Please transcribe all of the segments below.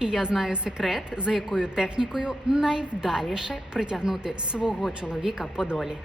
І я знаю секрет, за якою технікою найвдаліше притягнути свого чоловіка по долі.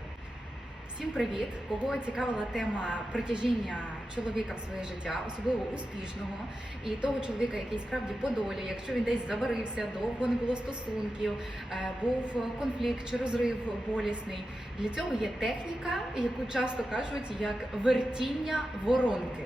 Всім привіт! Кого цікавила тема притяжіння чоловіка в своє життя, особливо успішного, і того чоловіка, який справді по долі, якщо він десь заварився, довго не було стосунків, е, був конфлікт чи розрив болісний. Для цього є техніка, яку часто кажуть як вертіння воронки.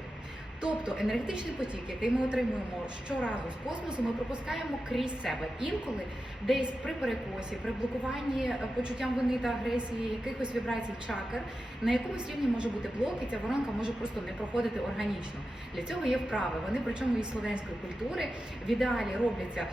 Тобто енергетичний потік, який ми отримуємо щоразу з космосу, ми пропускаємо крізь себе. Інколи десь при перекосі, при блокуванні е, почуттям вини та агресії, якихось вібрацій чакр, на якомусь рівні може бути блок, і ця воронка може просто не проходити органічно. Для цього є вправи. Вони причому із слов'янської культури в ідеалі робляться е,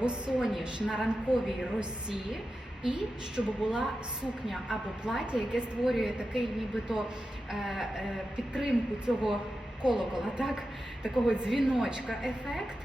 босоніж на ранковій росі. І щоб була сукня або плаття, яке створює такий, нібито е, е, підтримку цього колокола, так такого дзвіночка ефект.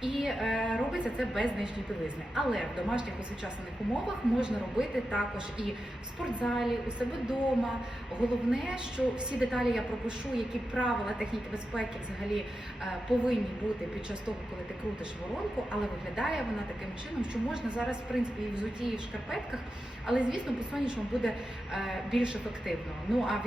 І е, робиться це без нижньої білизни. Але в домашніх осучаснених умовах можна робити також і в спортзалі, у себе вдома. Головне, що всі деталі я пропишу, які правила техніки безпеки взагалі е, повинні бути під час того, коли ти крутиш воронку, але виглядає вона таким чином, що можна зараз, в принципі, і в взуті, і в шкарпетках, але звісно, по сонячному буде е, більш ефективно. Ну а в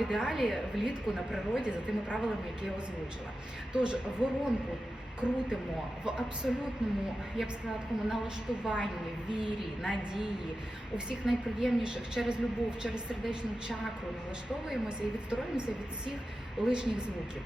ідеалі влітку на природі за тими правилами, які я озвучила. Тож воронку крутимо в абсолютному, я б сказала, такому налаштуванні, вірі, надії, у всіх найприємніших через любов, через сердечну чакру налаштовуємося і відсторонюємося від всіх лишніх звуків.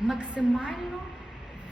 Максимально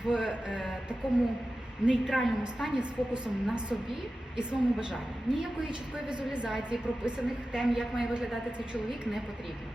в е, такому нейтральному стані з фокусом на собі і своєму бажанні. Ніякої чіткої візуалізації, прописаних тем, як має виглядати цей чоловік, не потрібно.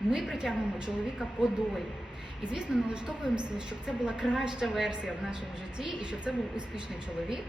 Ми притягнемо чоловіка по долі. І, звісно, налаштовуємося, щоб це була краща версія в нашому житті і щоб це був успішний чоловік.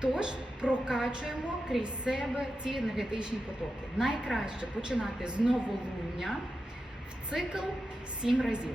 Тож прокачуємо крізь себе ці енергетичні потоки. Найкраще починати з новолуння в цикл 7 разів.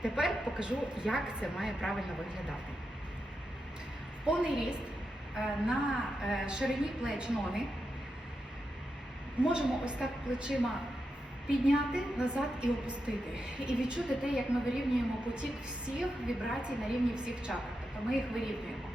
Тепер покажу, як це має правильно виглядати. Повний ріст е, на е, ширині плеч ноги. Можемо ось так плечима підняти назад і опустити. І відчути те, як ми вирівнюємо потік всіх вібрацій на рівні всіх чакр. Тобто ми їх вирівнюємо.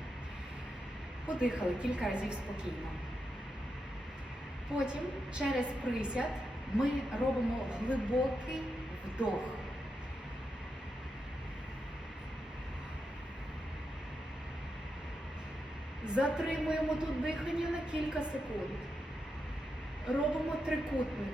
Подихали кілька разів спокійно. Потім через присяд ми робимо глибокий вдох. Затримуємо тут дихання на кілька секунд. Робимо трикутник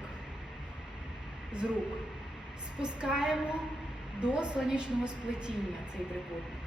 з рук. Спускаємо до сонячного сплетіння цей трикутник.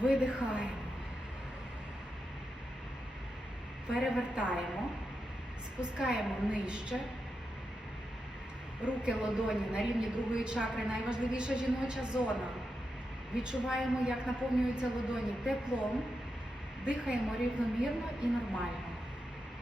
Видихаємо. Перевертаємо. Спускаємо нижче. Руки ладоні на рівні другої чакри, найважливіша жіноча зона. Відчуваємо, як наповнюються ладоні теплом. Дихаємо рівномірно і нормально.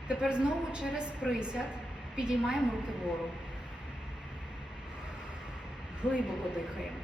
Тепер знову через присяд підіймаємо руки вгору. Глибоко дихаємо.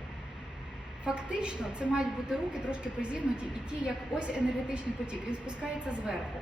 Фактично, це мають бути руки трошки призігнуті і ті, як ось енергетичний потік. Він спускається зверху.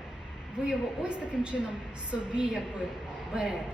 Ви його ось таким чином собі якби берете.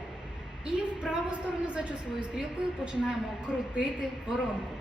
І в праву сторону за часовою стрілкою починаємо крутити воронку.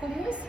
Комусь,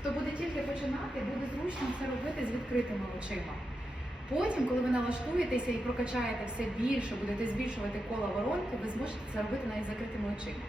хто буде тільки починати, буде зручно це робити з відкритими очима. Потім, коли ви налаштуєтеся і прокачаєте все більше, будете збільшувати коло воронки, ви зможете це робити навіть закритими очима.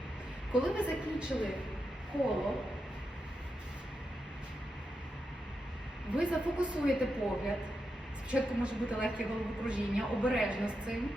Коли ви закінчили коло, ви зафокусуєте погляд. Спочатку може бути легке головокружіння, обережно з цим.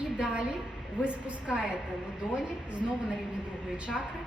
І далі ви спускаєте ладоні знову на рівні другої чакри.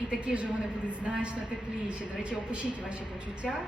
І такі ж вони будуть значно тепліші. До речі, опишіть ваші почуття,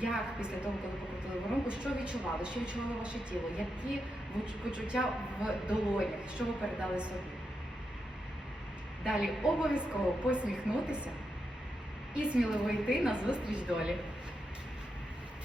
як після того, коли покрутили воронку, що відчували, що відчувало ваше тіло, які почуття в долонях, що ви передали собі. Далі обов'язково посміхнутися і сміливо йти на зустріч долі.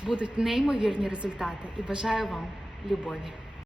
Будуть неймовірні результати і бажаю вам любові.